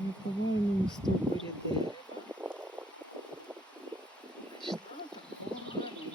на поваленому стовбурі дерева.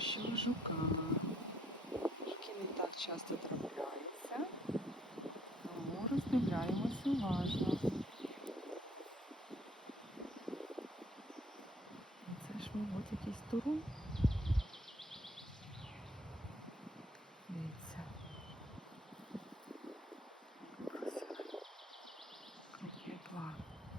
Знайшла жука. Жуки не так часто трапляються, тому роздивляємося уважно. Це ж, мабуть, якийсь турун.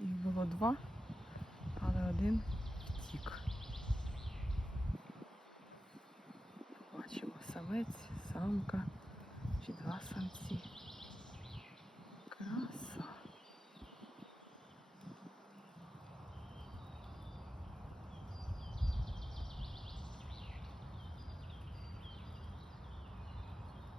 Їх було два, але один втік. Бачимо самець, самка